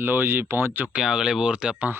ਲੋ ਜੀ ਪਹੁੰਚ ਚੁੱਕੇ ਆ ਅਗਲੇ ਬੋਰ ਤੇ ਆਪਾਂ।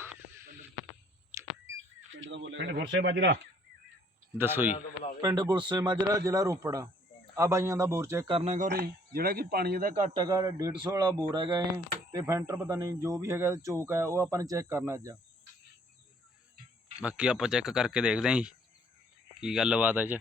ਪਿੰਡ ਗੁਰਸੇ ਮਾਜਰਾ। ਦੱਸੋ ਜੀ। ਪਿੰਡ ਗੁਰਸੇ ਮਾਜਰਾ ਜ਼ਿਲ੍ਹਾ ਰੋਪੜ। ਆ ਬਾਈਆਂ ਦਾ ਬੋਰ ਚੈੱਕ ਕਰਨਾ ਹੈਗਾ ਉਰੇ। ਜਿਹੜਾ ਕਿ ਪਾਣੀ ਇਹਦਾ ਘੱਟ ਹੈਗਾ 150 ਵਾਲਾ ਬੋਰ ਹੈਗਾ ਇਹ। ਤੇ ਫੈਂਟਰ ਪਤਾ ਨਹੀਂ ਜੋ ਵੀ ਹੈਗਾ ਚੋਕ ਹੈ ਉਹ ਆਪਾਂ ਨੇ ਚੈੱਕ ਕਰਨਾ ਅੱਜ। ਬਾਕੀ ਆਪਾਂ ਚੈੱਕ ਕਰਕੇ ਦੇਖਦੇ ਆਂ ਜੀ ਕੀ ਗੱਲਬਾਤ ਹੈ ਚ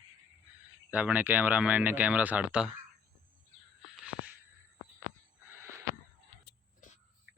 ਤੇ ਆਪਣੇ ਕੈਮਰਾਮੈਨ ਨੇ ਕੈਮਰਾ ਛੱਡਤਾ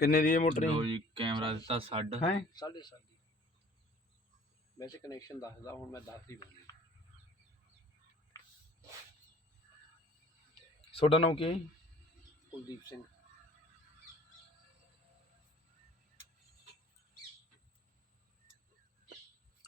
ਕਿੰਨੇ ਦੀ ਇਹ ਮੋਟਰ ਲੋ ਜੀ ਕੈਮਰਾ ਦਿੱਤਾ ਛੱਡ ਹੈ? ਸਾਢੇ ਸੱਤ ਦੀ ਵੈਸੇ ਕਨੈਕਸ਼ਨ ਦੱਸਦਾ ਹੁਣ ਮੈਂ ਦੱਸ ਹੀ ਬੰਦੀ ਤੁਹਾਡਾ ਨਾਮ ਕੀ ਹੈ ਜੀ? ਕੁਲਦੀਪ ਸਿੰਘ।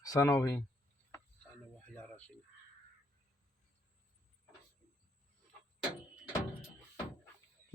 ਸਨ ਉਹ ਵੀ। ਸਾਨੂੰ ਹਜ਼ਾਰਾ ਸਿੰਘ।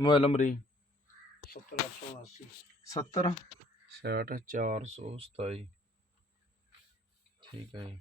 ਮੋਬਾਈਲ ਨੰਬਰ ਜੀ। 70880 70 66 427 ਠੀਕ ਹੈ ਜੀ।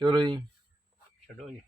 ਚਲੋ ਜੀ। ਛੱਡੋ ਜੀ।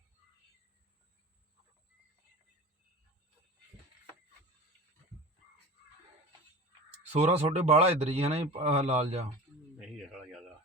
ਸੋਰਾ ਤੁਹਾਡੇ ਬਾਹਲਾ ਇਧਰ ਹੀ ਹੈ ਨਾ ਜੀ, ਆਹ ਲਾਲ ਜਾ ਨਹੀਂ ਹੈ ਥੋੜਾ ਜ਼ਿਆਦਾ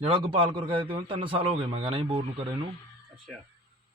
ਜਿਹੜਾ ਗੋਪਾਲਪੁਰ ਗਏ ਤੇ ਉਹਨੂੰ ਤਿੰਨ ਸਾਲ ਹੋ ਗਏ ਮੈਂ ਕਹਿੰਦਾ ਜੀ ਬੋਰ ਨੂੰ ਕਰੇ ਨੂੰ। ਅੱਛਾ।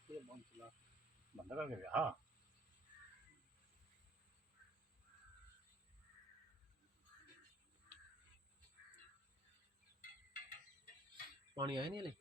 ਇਹ ਬੰਦ ਲਾ ਬੰਦ ਕਰ ਗਿਆ ਹਾਂ। ਪਾਣੀ ਆਇਆ ਨਹੀਂ ਹਲੇ?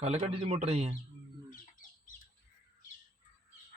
ਕੱਲ ਕੱਢੀ ਦੀ ਮੋਟਰ ਹੀ ਹੈ।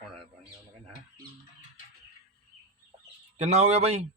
ਹੁਣ ਆਇਆ ਪਾਣੀ ਉਹ ਕਹਿੰਦਾ ਹੈ। ਕਿੰਨਾ ਹੋ ਗਿਆ ਬਾਈ?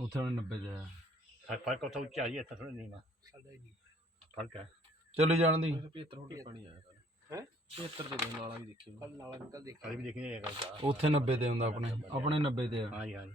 ਉੱਥੇ ਉਹਨੇ 90 ਦੇ ਫਰ- ਫ਼ਰਕ ਉੱਥੇ ਉੱਚਾ ਹੀ ਹੈ ਇੱਥੇ ਥੋੜਾ ਨਹੀਂ ਨਾ। ਸਾਡਾ ਹੀ ਨਹੀਂ ਫ਼ਰਕ ਹੈ। ਚਲੋ ਜਾਣ ਦੀ। 75 ਫੁੱਟ ਪਾਣੀ ਆਇਆ ਹੈ? 76 ਦੇ ਨਾਲਾ ਵੀ ਦੇਖੀ ਕੱਲ ਨਾਲਾ ਨਿਕਲ ਦੇਖ ਅਜੇ ਵੀ ਦੇਖੀ ਨਹੀਂ ਗੱਲ ਤਾਂ। ਉੱਥੇ 90 ਦੇ ਹੁੰਦਾ ਆਪਣੇ। ਆਪਣੇ 90 ਦੇ ਆ। ਹਾਂ ਜੀ ਹਾਂ ਜੀ।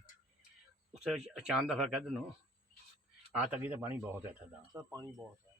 ਉੱਥੇ ਅਚਾਨ ਦਾ ਫ਼ਰਕ ਹੈ ਤੈਨੂੰ। ਆ ਤੱਕੀ ਤਾਂ ਪਾਣੀ ਬਹੁਤ ਹੈ ਇੱਥੇ ਦਾ ਤਾਂ ਪਾਣੀ ਬਹੁਤ ਹੈ।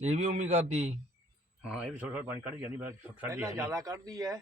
ਇਹ ਵੀ ਉਮੀ ਕਰਦੀ ਹਾਂ ਇਹ ਵੀ ਥੋੜਾ ਥੋੜਾ ਪਾਣੀ ਕੱਢ ਜਾਂਦੀ ਮੈਂ ਛੱਡ ਪਹਿਲਾਂ ਜ਼ਿਆਦਾ ਕੱਢਦੀ ਹੈ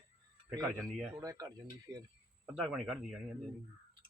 ਫਿਰ ਘਟ ਜਾਂਦੀ ਹੈ ਥੋੜਾ ਘਟ ਜਾਂਦੀ ਫੇਰ। ਅੱਧਾ ਕੁ ਪਾਣੀ ਕੱਢਦੀ ਜਾਣੀ ਹੈ।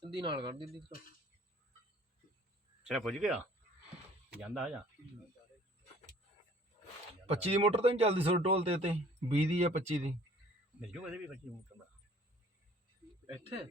ਇੰਦੀ ਨਾਲ ਕੱਢ ਦਿੰਦੀ ਤਾਂ ਸਿਰ ਪੁੱਜ ਗਿਆ। ਜਾਂਦਾ ਆ ਜਾ। 25 ਦੀ ਮੋਟਰ ਤਾਂ ਨਹੀਂ ਚੱਲਦੀ ਸੋ ਢੋਲ ਤੇ ਤੇ। 20 ਦੀ ਆ 25 ਦੀ। ਮਿਲ ਜੂਗਾ ਇਹਦੇ ਵੀ ਬੱਚੀ ਮੋਟਰ ਦਾ। ਇੱਥੇ?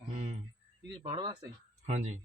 ਹੂੰ। ਇਹਦੇ ਚ ਪਾਉਣ ਵਾਸਤੇ? ਹਾਂਜੀ।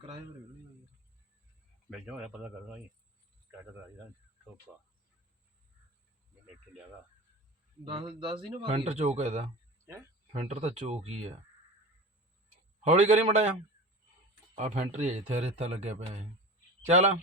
ਕਿਰਾਏ ਪਰ ਮਿਲ ਜਾਊਗਾ ਪਤਾ ਕਰਦਾ ਹੀ ਕਾਟਾ ਕਰਾ ਜਿਹੜਾ ਠੋਕਾ ਮੈਂ ਇੱਥੇ ਲਿਆਗਾ 10 10 ਦੀ ਨਾ ਬਾਕੀ। ਫੈਂਟਰ ਚੋਕ ਹੈ ਇਹਦਾ। ਹੈਂ? ਫੈਂਟਰ ਤਾਂ ਚੋਕ ਹੀ ਆ। ਹੌਲੀ ਕਰੀ ਮੜਾ ਜਾ। ਆ ਫੈਂਟਰ ਹੀ ਹੈ ਜਿੱਥੇ ਰੇਤਾ ਲੱਗਿਆ ਪਿਆ ਹੈ ਚੱਲ।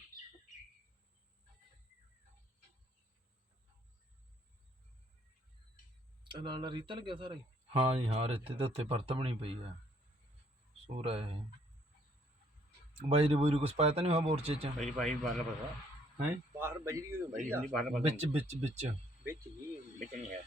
ਇਹ ਨਾਲ ਨਾਲ ਰੀਤਾ ਲੱਗਿਆ ਸਾਰਾ ਹੀ? ਹਾਂ ਜੀ ਹਾਂ ਰੇਤੇ ਦੇ ਉੱਤੇ ਪਰਤ ਬਣੀ ਪਈ ਆ। ਸੂਰਾ ਇਹ। ਬਾਈ ਦੇ ਬੂਰੀ ਕੁਛ ਪਾਇਆ ਤਾਂ ਨਹੀਂ ਹੋਇਆ ਬੋਰਚੇ ਚ? ਭਾਈ ਬਾਹਰ ਪਤਾ ਹੈ? ਬਾਹਰ ਬਜਰੀ ਹੋਈ ਭਾਈ ਨਹੀਂ ਬਾਹਰ ਪਤਾ ਵਿੱਚ ਵਿੱਚ ਵਿੱਚ। ਵਿੱਚ ਨਹੀਂ ਹੁੰਦੀ। ਵਿੱਚ ਨਹੀਂ ਹੈ।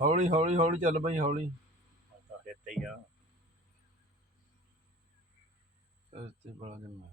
ਹੌਲੀ ਹੌਲੀ ਹੌਲੀ ਚੱਲ ਬਾਈ ਹੌਲੀ। ਆਹ ਤਾਂ ਰੇਤਾ ਹੀ ਆ। ਤੇ ਬੜਾ ਜੰਮਾ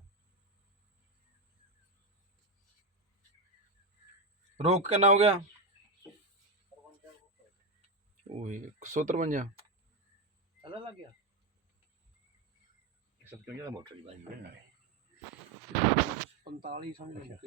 ਰੋਕ ਕਿੰਨਾ ਹੋ ਗਿਆ? ਉਹੀ 153 ਥੱਲੇ ਲੱਗ ਗਿਆ। ਇਹ ਸਭ ਮੋਟਰ ਦੀ ਬਾਈ ਹੈ 45 ਸਮਝ ਲਓ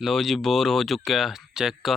ਲੋ ਜੀ ਬੋਰ ਹੋ ਚੁੱਕਿਆ ਚੈੱਕ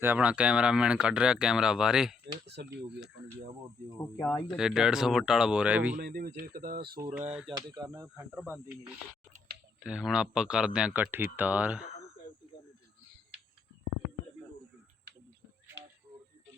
ਤੇ ਆਪਣਾ ਕੈਮਰਾਮੈਨ ਕੱਢ ਰਿਹਾ, ਕੈਮਰਾ ਬਾਹਰੇ। ਇਹ ਤਸੱਲੀ ਹੋ ਗਈ ਆਪਾਂ ਨੂੰ ਜੀ ਆ ਦੀ ਹੋ ਗਈ ਕਿਆ ਹੀ ਤੇ 150 ਫੁੱਟ ਵਾਲਾ ਬੋਰ ਹੈ ਵੀ। ਇਹਦੇ ਵਿੱਚ ਇੱਕ ਤਾਂ ਸੋਰਾ ਹੈ ਜ਼ਿਆਦਾ ਕਰਨਾ ਫੈਂਟਰ ਬੰਦੀ ਨਹੀਂ ਤੇ ਹੁਣ ਆਪਾਂ ਕਰਦੇ ਆਂ ਇਕੱਠੀ ਤਾਰ।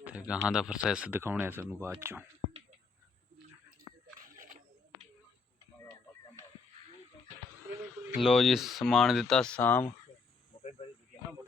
ਤੇ ਗਾਹਾਂ ਦਾ ਪ੍ਰੋਸੈਸ ਦਿਖਾਉਣੇ ਆ ਤੁਹਾਨੂੰ ਬਾਅਦ ਚੋਂ। ਲੋ ਜੀ, ਸਮਾਨ ਦਿੱਤਾ ਸਾਮ।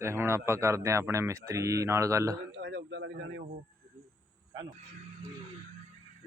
ਤੇ ਹੁਣ ਆਪਾਂ ਕਰਦੇ ਆਂ ਆਪਣੇ ਮਿਸਤਰੀ ਨਾਲ ਗੱਲ। ਹਜਾ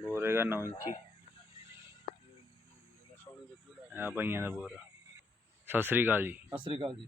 ਬੋਰੇਗਾ 9 ਇੰਚੀ। ਆ ਪਈਆਂ ਦਾ ਬੋਰ। ਸਤਿ ਸ੍ਰੀ ਅਕਾਲ ਜੀ। ਸਤਿ ਸ੍ਰੀ ਅਕਾਲ ਜੀ।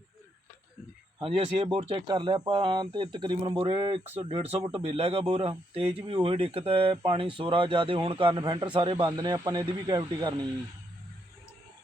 ਹਾਂਜੀ, ਅਸੀਂ ਇਹ ਬੋਰ ਚੈੱਕ ਕਰ ਲਿਆ, ਆਪਾਂ ਤੇ ਤਕਰੀਬਨ ਬੋਰੇ 100 150 ਫੁੱਟ ਬਿੱਲ ਹੈਗਾ ਬੋਰ। ਤੇ ਇਹ 'ਚ ਵੀ ਉਹੀ ਦਿੱਕਤ ਹੈ, ਪਾਣੀ ਸੋਰਾ ਜ਼ਿਆਦਾ ਹੋਣ ਕਾਰਨ ਫੈਂਟਰ ਸਾਰੇ ਬੰਦ ਨੇ, ਆਪਾਂ ਨੇ ਇਹਦੀ ਵੀ ਕੈਵਿਟੀ ਕਰਨੀ ਜੀ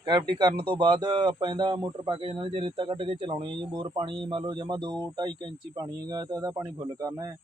ਕੈਵਿਟੀ ਕਰਨ ਤੋਂ ਬਾਅਦ ਆਪਾਂ ਇਹਦਾ ਮੋਟਰ ਪਾ ਕੇ ਇਹਨਾਂ ਦੇ ਰੇਤਾ ਕੱਢ ਕੇ ਚਲਾਉਣੀ ਹੈ ਜੀ। ਬੋਰ ਪਾਣੀ ਮੰਨ ਲਓ ਜਮਾ 2 2.5 ਇੰਚੀ ਪਾਣੀ ਹੈਗਾ ਤਾਂ ਇਹਦਾ ਪਾਣੀ ਫੁੱਲ ਕਰਨਾ ਹੈ।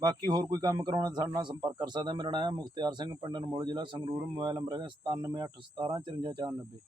ਬਾਕੀ ਹੋਰ ਕੋਈ ਕੰਮ ਕਰਾਉਣਾ ਤਾਂ ਸਾਡੇ ਨਾਲ ਸੰਪਰਕ ਕਰ ਸਕਦਾ। ਮੇਰਾ ਨਾਮ ਹੈ ਮੁਖਤਿਆਰ ਸਿੰਘ ਪਿੰਡ ਨਮੋਲ ਜ਼ਿਲ੍ਹਾ ਸੰਗਰੂਰ ਮੋਬਾਈਲ ਨੰਬਰ ਹੈਗਾ 9781175490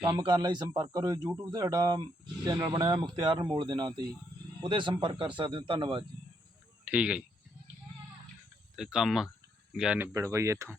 ਕੰਮ ਕਰਨ ਲਈ ਸੰਪਰਕ ਕਰੋ YouTube ਤੇ ਸਾਡਾ ਚੈਨਲ ਬਣਿਆ ਮੁਖਤਿਆਰ ਨਮੋਲ ਦੇ ਨਾਂ ਤੇ ਜੀ। ਉਹਦੇ ਸੰਪਰਕ ਕਰ ਸਕਦੇ ਹੋ। ਧੰਨਵਾਦ ਜੀ। ਠੀਕ ਹੈ ਜੀ। ਤੇ ਕੰਮ ਗਿਆ ਨਿਬੜ ਬਈ ਇੱਥੋਂ।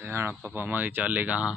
ਤੇ ਹੁਣ ਆਪਾਂ ਪਾਵਾਂਗੇ ਚਾਲੇ ਗਾਹਾਂ।